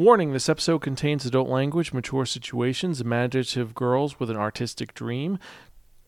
Warning this episode contains adult language, mature situations, imaginative girls with an artistic dream,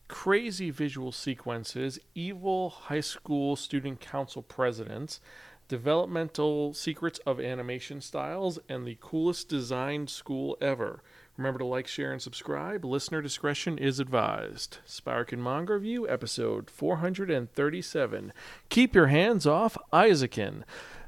crazy visual sequences, evil high school student council presidents, developmental secrets of animation styles, and the coolest designed school ever. Remember to like, share, and subscribe. Listener discretion is advised. Spirekin Manga Review, episode 437. Keep your hands off Eizouken.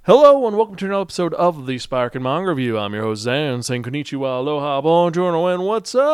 Hello and welcome to another episode of the Spirekin Manga Review. I'm your host Zan, saying konnichiwa, aloha, bonjour, and what's up?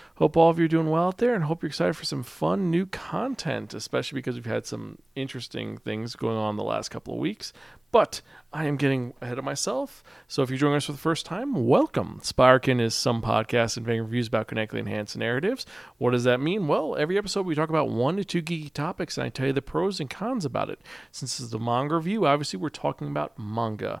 Hope all of you are doing well out there and hope you're excited for some fun new content, especially because we've had some interesting things going on the last couple of weeks. But I am getting ahead of myself. So if you're joining us for the first time, welcome. Spirekin is some podcast and reviews about connectly enhanced narratives. What does that mean? Well, every episode we talk about one to two geeky topics and I tell you the pros and cons about it. Since this is the manga review, obviously we're talking about manga.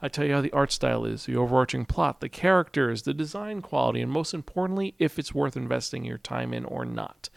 I tell you how the art style is, the overarching plot, the characters, the design quality, and most importantly, if it's worth investing your time in or not.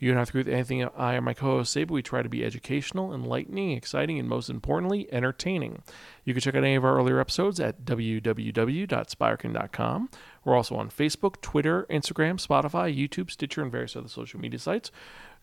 You don't have to agree with anything I or my co host say, but we try to be educational, enlightening, exciting, and most importantly, entertaining. You can check out any of our earlier episodes at www.spirekin.com. We're also on Facebook, Twitter, Instagram, Spotify, YouTube, Stitcher, and various other social media sites.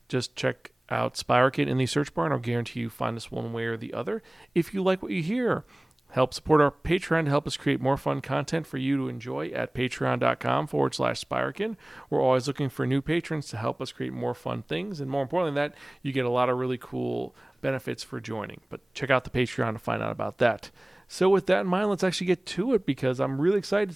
Just check out Spirekin in the search bar, and I'll guarantee you find us one way or the other. If you like what you hear, Help support our Patreon to help us create more fun content for you to enjoy at patreon.com forward slash Spirekin. We're always looking for new patrons to help us create more fun things. And more importantly than that, you get a lot of really cool benefits for joining. But check out the Patreon to find out about that. So, with that in mind, let's actually get to it because I'm really excited to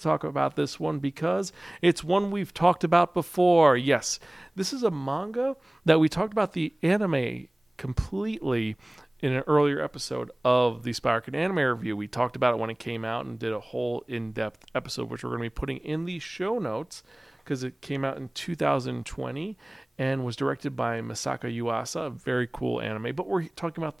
talk about this one because it's one we've talked about before. Yes, this is a manga that we talked about the anime completely in an earlier episode of the Spirekin Anime Review. We talked about it when it came out and did a whole in depth episode, which we're going to be putting in the show notes because it came out in 2020 and was directed by Masaaki Yuasa, a very cool anime. But we're talking about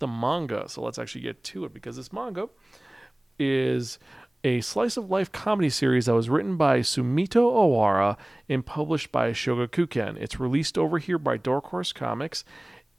the manga, so let's actually get to it because this manga is a slice of life comedy series that was written by Sumito Oowara and published by Shogakukan. It's released over here by Dark Horse Comics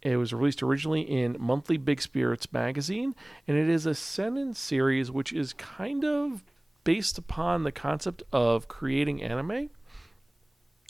it was released originally in Monthly Big Spirits magazine, and it is a seinen series which is kind of based upon the concept of creating anime.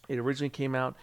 It originally came out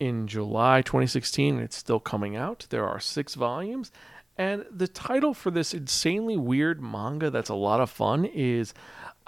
in July 2016, and it's still coming out. There are six volumes, and the title for this insanely weird manga that's a lot of fun is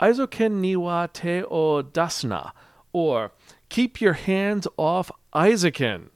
Eizouken Niwa Te o Dasna, or Keep Your Hands Off Eizouken.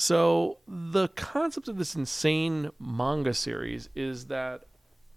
So, the concept of this insane manga series is that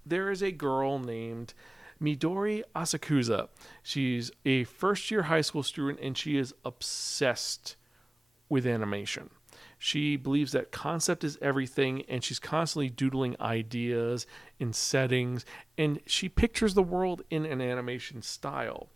there is a girl named Midori Asakusa. She's a first year high school student and she is obsessed with animation. She believes that concept is everything and she's constantly doodling ideas and settings and she pictures the world in an animation style.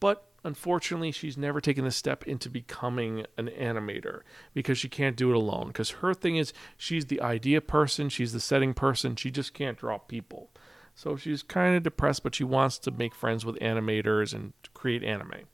But unfortunately, she's never taken the step into becoming an animator because she can't do it alone. Because her thing is, she's the idea person, she's the setting person, she just can't draw people. So she's kind of depressed, but she wants to make friends with animators and create anime.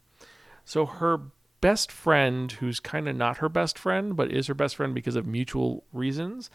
So her best friend, who's kind of not her best friend, but is her best friend because of mutual reasons,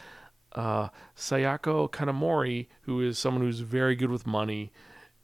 uh, Sayaka Kanamori, who is someone who's very good with money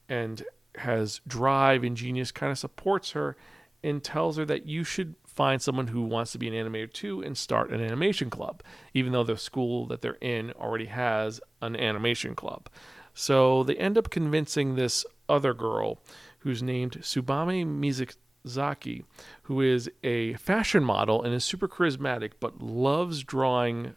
and has drive and genius kind of supports her and tells her that you should find someone who wants to be an animator too and start an animation club, even though the school that they're in already has an animation club. So they end up convincing this other girl who's named Tsubame Mizusaki, who is a fashion model and is super charismatic but loves drawing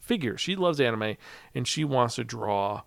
figures. She loves anime and she wants to draw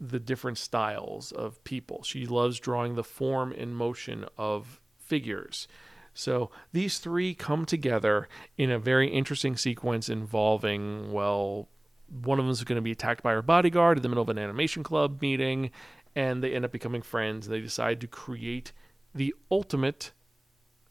the different styles of people. She loves drawing the form and motion of figures. So these three come together in a very interesting sequence involving, well, one of them is going to be attacked by her bodyguard in the middle of an animation club meeting, and they end up becoming friends. They decide to create the ultimate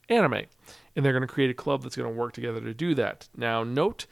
anime, and they're going to create a club that's going to work together to do that. Now, note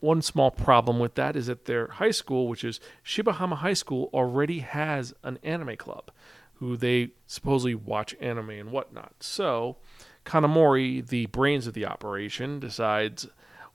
one small problem with that is that their high school, which is Shibahama High School, already has an anime club who they supposedly watch anime and whatnot. So, Kanamori, the brains of the operation, decides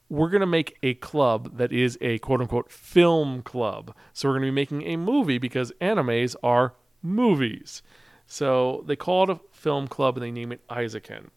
we're going to make a club that is a quote unquote film club. So we're going to be making a movie because animes are movies. So they call it a film club and they name it Eizouken.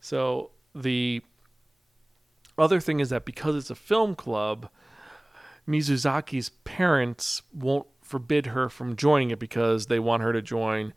So the other thing is that because it's a film club, Mizusaki's parents won't forbid her from joining it because they want her to join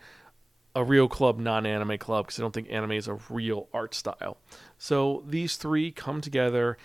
a real club, non anime club, because I don't think anime is a real art style. So these three come together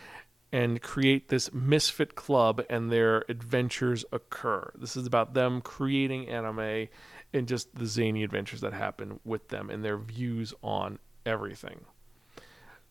and create this misfit club, and their adventures occur. This is about them creating anime and just the zany adventures that happen with them and their views on everything.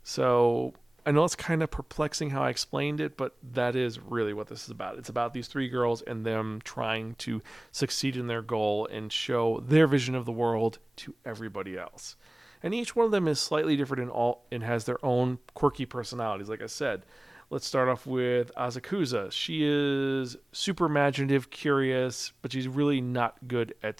So I know it's kind of perplexing how I explained it, but that is really what this is about. It's about these three girls and them trying to succeed in their goal and show their vision of the world to everybody else. And each one of them is slightly different in all and has their own quirky personalities. Like I said, let's start off with Asakusa. She is super imaginative, curious, but she's really not good at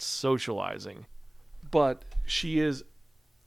socializing. But she is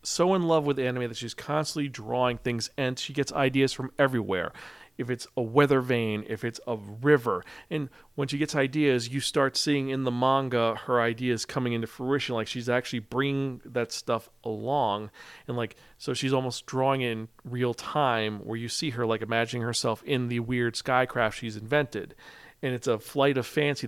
so in love with anime that she's constantly drawing things and she gets ideas from everywhere. If it's a weather vane, if it's a river. And when she gets ideas, you start seeing in the manga her ideas coming into fruition. Like she's actually bringing that stuff along. And like, so she's almost drawing in real time where you see her like imagining herself in the weird skycraft she's invented and it's a flight of fancy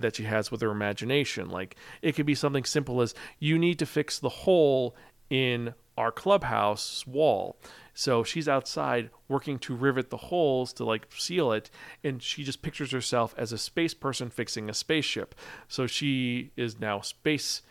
that she has with her imagination. Like it could be something simple as you need to fix the hole in our clubhouse wall. So she's outside working to rivet the holes to like seal it, and she just pictures herself as a space person fixing a spaceship. So she is now space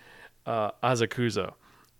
uh, Asakusa,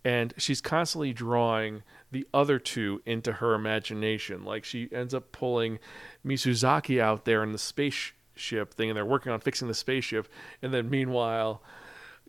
and she's constantly drawing the other two into her imagination. Like she ends up pulling Mizusaki out there in the spaceship thing, and they're working on fixing the spaceship, and then meanwhile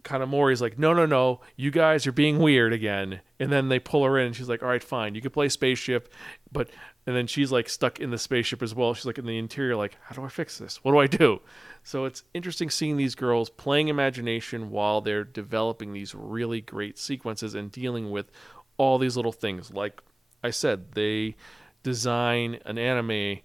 Kanamori's like, no, no, no, you guys are being weird again. And then they pull her in, and she's like, all right, fine, you can play spaceship, but and then she's like stuck in the spaceship as well. She's like in the interior, like, how do I fix this? What do I do? So it's interesting seeing these girls playing imagination while they're developing these really great sequences and dealing with all these little things. Like I said, they design an anime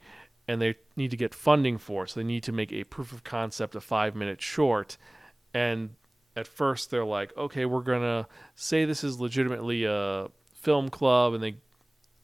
and they need to get funding for it. So they need to make a proof of concept, a five minute short. And at first they're like, okay, we're gonna say this is legitimately a film club, and they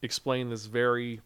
explain this very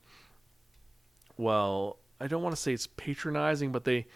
well. I don't want to say it's patronizing, but they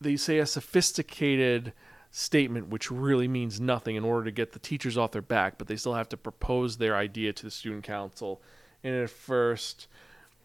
they say a sophisticated statement which really means nothing in order to get the teachers off their back, but they still have to propose their idea to the student council. And at first,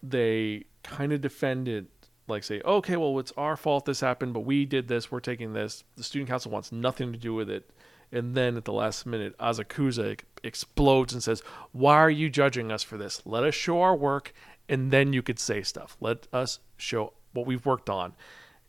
they kind of defend it like say, okay, well, it's our fault this happened, but we did this, we're taking this. The student council wants nothing to do with it. And then at the last minute, Asakusa explodes and says, Why are you judging us for this? Let us show our work, and then you could say stuff. Let us show what we've worked on.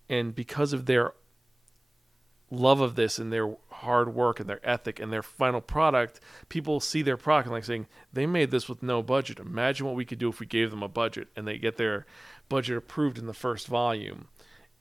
And because of their love of this and their hard work and their ethic and their final product, people see their product and like saying, They made this with no budget. Imagine what we could do if we gave them a budget. And they get their budget approved in the first volume.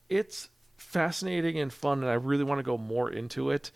It's fascinating and fun, and I really want to go more into it.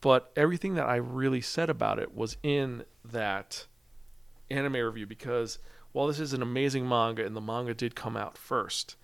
But everything that I really said about it was in that anime review because while this is an amazing manga and the manga did come out first,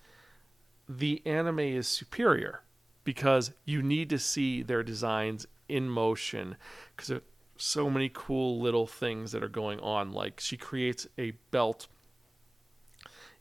the anime is superior because you need to see their designs in motion because there are so many cool little things that are going on. Like she creates a belt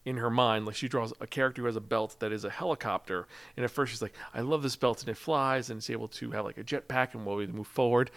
in her mind. Like she draws a character who has a belt that is a helicopter, and at first she's like, "I love this belt and it flies and it's able to have like a jetpack and while we move forward."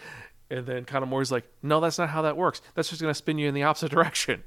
And then kind of Kanamori's like, "No, that's not how that works. That's just going to spin you in the opposite direction."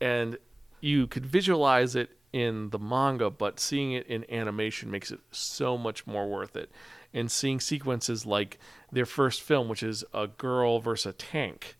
And you could visualize it in the manga, but seeing it in animation makes it so much more worth it. And seeing sequences like their first film, which is a girl versus a tank,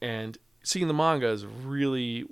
and seeing the manga is really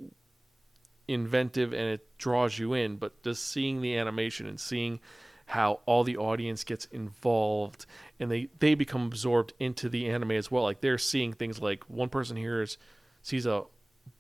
inventive and it draws you in, but just seeing the animation and seeing how all the audience gets involved and they they become absorbed into the anime as well. Like they're seeing things like one person here is sees a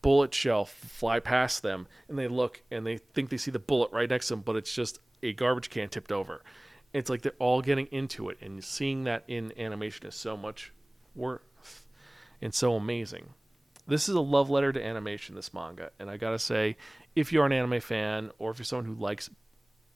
bullet shell fly past them and they look and they think they see the bullet right next to them, but it's just a garbage can tipped over. It's like they're all getting into it and seeing that in animation is so much worth and so amazing. This is a love letter to animation, this manga. And I gotta say, if you're an anime fan or if you're someone who likes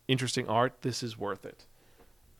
interesting art, this is worth it.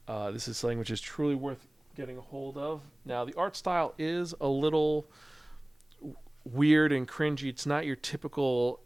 Uh, this is something which is truly worth getting a hold of. Now, the art style is a little weird and cringy. It's not your typical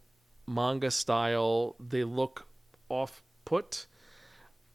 manga style. They look off put.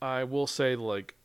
I will say, like,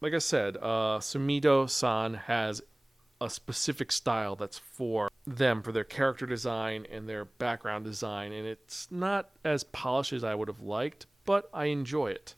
like I said, uh, Sumito San has a specific style that's for them, for their character design and their background design, and it's not as polished as I would have liked, but I enjoy it.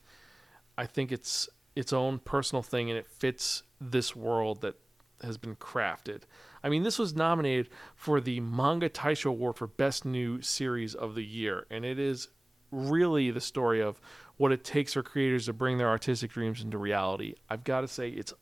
I think it's its own personal thing and it fits this world that has been crafted. I mean, this was nominated for the Manga Taisho Award for Best New Series of the Year, and it is really the story of what it takes for creators to bring their artistic dreams into reality. I've got to say, it's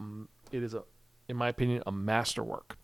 it is a, in my opinion, a masterwork,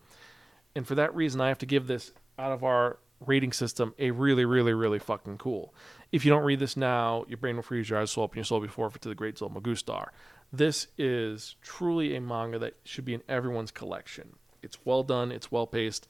and for that reason, I have to give this out of our rating system a really, really, really fucking cool. If you don't read this now, your brain will freeze, your eyes will open, your soul will be forfeit to the great Zolma Gustar. This is truly a manga that should be in everyone's collection. It's well done, it's well paced,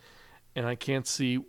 and I can't see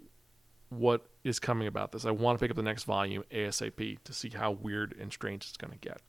what is coming about this. I want to pick up the next volume ASAP to see how weird and strange it's going to get.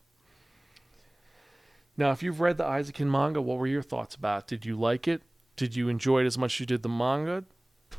Now, if you've read the Eizouken manga, what were your thoughts about? Did you like it? Did you enjoy it as much as you did the manga?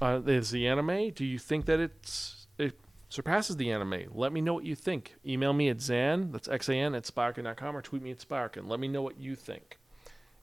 Uh, as the anime? Do you think that it's it surpasses the anime. Let me know what you think. Email me at Zan, that's X-A-N, at Spirekin.com, or tweet me at Spirekin. Let me know what you think.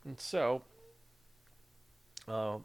And so, uh,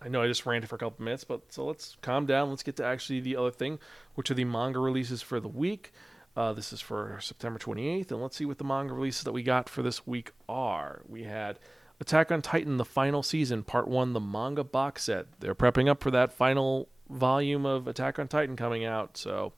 I know I just ranted for a couple minutes, but so let's calm down. Let's get to actually the other thing, which are the manga releases for the week. Uh, this is for September 28th, and let's see what the manga releases that we got for this week are. We had Attack on Titan, the final season, part one, the manga box set. They're prepping up for that final volume of Attack on Titan coming out, so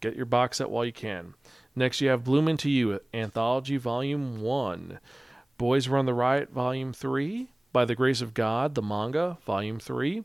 get your box set while you can. Next, you have Bloom Into You, Anthology Volume 1. Boys Run the Riot, Volume 3. By the Grace of God, the manga, Volume 3.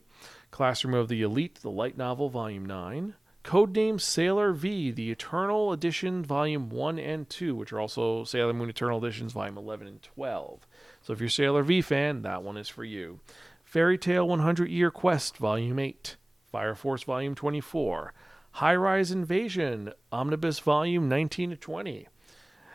Classroom of the Elite, the light novel, Volume 9. Codename Sailor V, the Eternal Edition, Volume 1 and 2, which are also Sailor Moon Eternal Editions, Volume 11 and 12. So if you're a Sailor V fan, that one is for you. Fairy Tail 100 Year Quest, Volume 8. Fire Force Volume 24, High Rise Invasion, Omnibus Volume 19 to 20,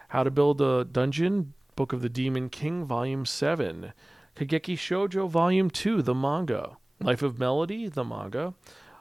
How to Build a Dungeon, Book of the Demon King Volume 7, Kageki Shoujo Volume 2, the manga, Life of Melody, the manga,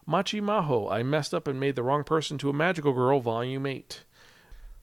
Machi Maho, I Messed Up and Made the Wrong Person to a Magical Girl, Volume 8.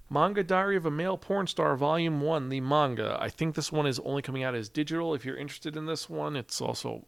Manga Diary of a Male Porn Star, Volume 1, the manga. I think this one is only coming out as digital. If you're interested in this one, it's also.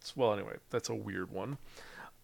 It's, well, anyway, that's a weird one.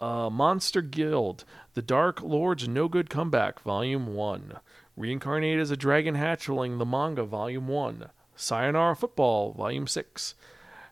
Uh, Monster Guild, The Dark Lord's No Good Comeback, Volume 1. Reincarnated as a Dragon Hatchling, the manga, Volume 1. Sayonara Football, Volume 6.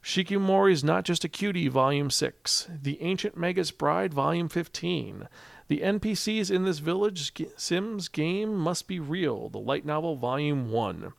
Shikimori's Not Just a Cutie, Volume 6. The Ancient Magus Bride, Volume 15. The NPCs in this village Sims game must be real, the light novel, Volume 1.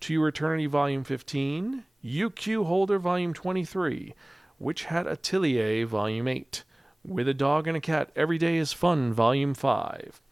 To Your Eternity, Volume 15. UQ Holder, Volume 23. Witch Hat Atelier, Volume 8. With a Dog and a Cat, Every Day is Fun, Volume 5.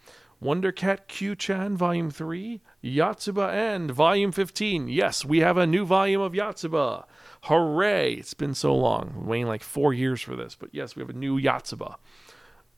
Wonder Cat Q Chan, Volume 3. Yotsuba and Volume 15. Yes, we have a new volume of Yotsuba. Hooray! It's been so long. waiting like four years for this, but yes, we have a new Yotsuba.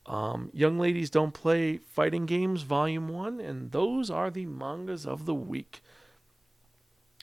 Um, Young Ladies Don't Play Fighting Games, Volume 1, and those are the mangas of the week.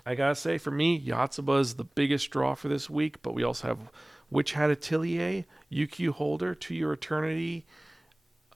I gotta say, for me, Yotsuba is the biggest draw for this week, but we also have Witch Hat Atelier, UQ Holder, To Your Eternity,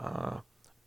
uh,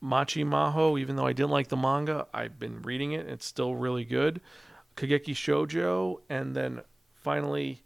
Machi Maho. Even though I didn't like the manga, I've been reading it. It's still really good. Kageki Shoujo, and then finally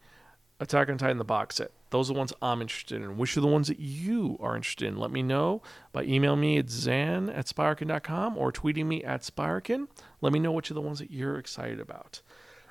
Attack on Titan, the box set. Those are the ones I'm interested in. Which are the ones that you are interested in? Let me know by email me at zan at spirekin.com or tweeting me at spirekin. Let me know which are the ones that you're excited about.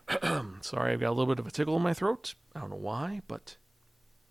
Sorry, I've got a little bit of a tickle in my throat. I don't know why, but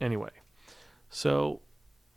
Anyway, so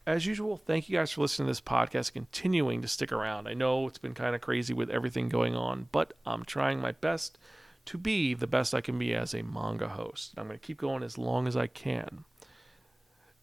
as usual, thank you guys for listening to this podcast, continuing to stick around. I know it's been kind of crazy with everything going on, but I'm trying my best to be the best I can be as a manga host. I'm going to keep going as long as I can.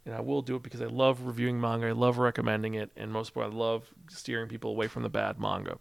And I will do it because I love reviewing manga, I love recommending it, and most of all, I love steering people away from the bad manga.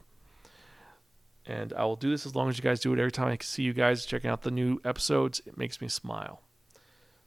And I will do this as long as you guys do it. Every time I see you guys checking out the new episodes, it makes me smile.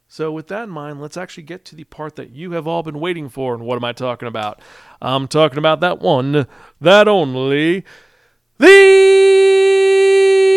So, with that in mind, let's actually get to the part that you have all been waiting for. And what am I talking about? I'm talking about that one, that only, the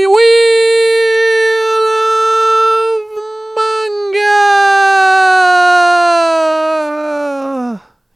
Wheel of Manga.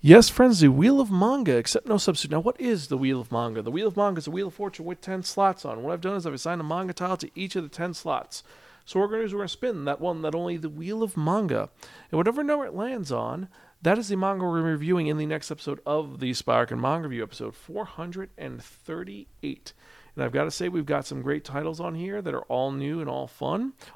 Yes, friends, the Wheel of Manga, except no substitute. Now, what is the Wheel of Manga? The Wheel of Manga is a Wheel of Fortune with 10 slots on. What I've done is I've assigned a manga tile to each of the 10 slots. So we're going to spin that one, that only the Wheel of Manga. And whatever number it lands on, that is the manga we're reviewing in the next episode of the Spirekin Manga Review, episode 438. And I've got to say, we've got some great titles on here that are all new and all fun,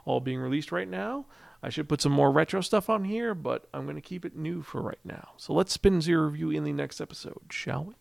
all being released right now. I should put some more retro stuff on here, but I'm going to keep it new for right now. So let's spin zero review in the next episode, shall we?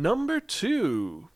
Number two.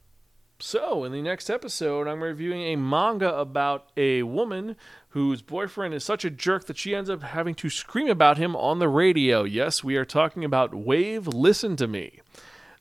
So, in the next episode, I'm reviewing a manga about a woman whose boyfriend is such a jerk that she ends up having to scream about him on the radio. Yes, we are talking about Wave Listen to Me.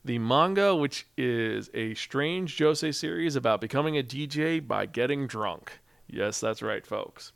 The manga, which is a strange Josei series about becoming a DJ by getting drunk. Yes, that's right, folks.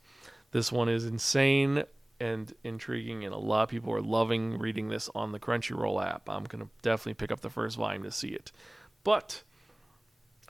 This one is insane and intriguing, and a lot of people are loving reading this on the Crunchyroll app. I'm going to definitely pick up the first volume to see it. But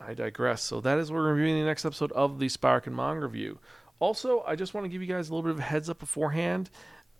I digress. So that is what we're reviewing the next episode of the Spirekin Manga Review. Also, I just want to give you guys a little bit of a heads up beforehand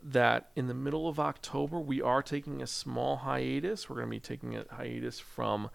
that in the middle of October, we are taking a small hiatus. We're going to be taking a hiatus from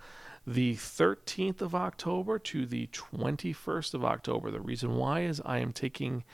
the 13th of October to the 21st of October. The reason why is I am taking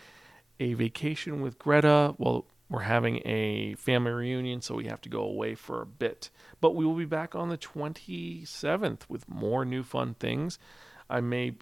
a vacation with Greta. Well, we're having a family reunion, so we have to go away for a bit. But we will be back on the 27th with more new fun things. I may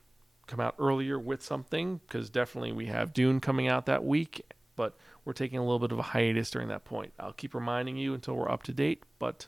come out earlier with something because definitely we have Dune coming out that week, but we're taking a little bit of a hiatus during that point. I'll keep reminding you until we're up to date. But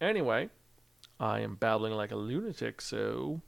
anyway, I am babbling like a lunatic, so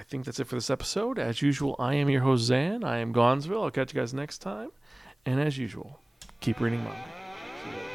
I think that's it for this episode. As usual, I am your host, Zan. I am Gonzville. I'll catch you guys next time. And as usual, keep reading manga.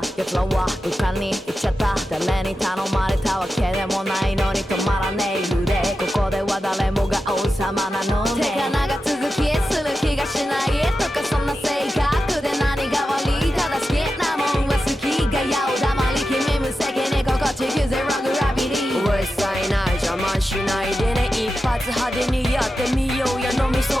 た奴らは武漢に行っちゃった誰に頼まれたわけでもないのに止まらねえ。腕ここでは誰もが王様なの。ね手が長続きする気がしない。とかそんな性格で何が悪いただ好きなもんは好きがやお黙り君無責任心地くゼログラビリうるさいな。い邪魔しないでね。一発派手にやってみようや。飲みそ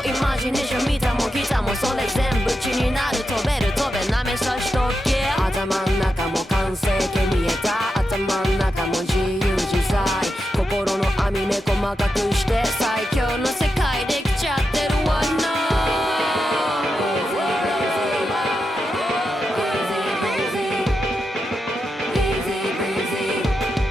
う。イマジネーション見たも来たもそれ全部血になる飛べる。飛べなめさしと push that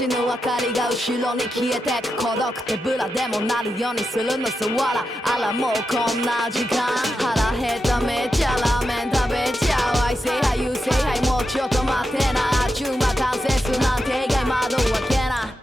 街の明かりが後ろに消えてく孤独手ぶらでもなるようにするのさ。わら。あらもうこんな時間。腹減っためっちゃラーメン食べちゃう愛せはい優勢はいもうちょっと待ってな。あちゅう間完成すなんて意外窓を開けな。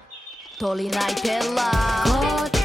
鳥鳴いてら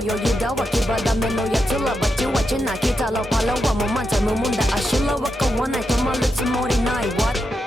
余裕だわ牙ダメのやつらはチュワチュなきたらパラはもう満載無もんだあしらは買わない止まるつもりない What?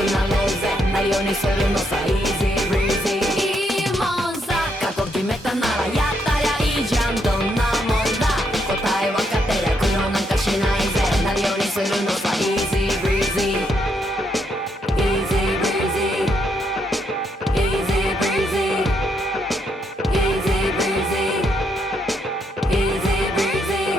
なろうぜ。なるようにするのさ。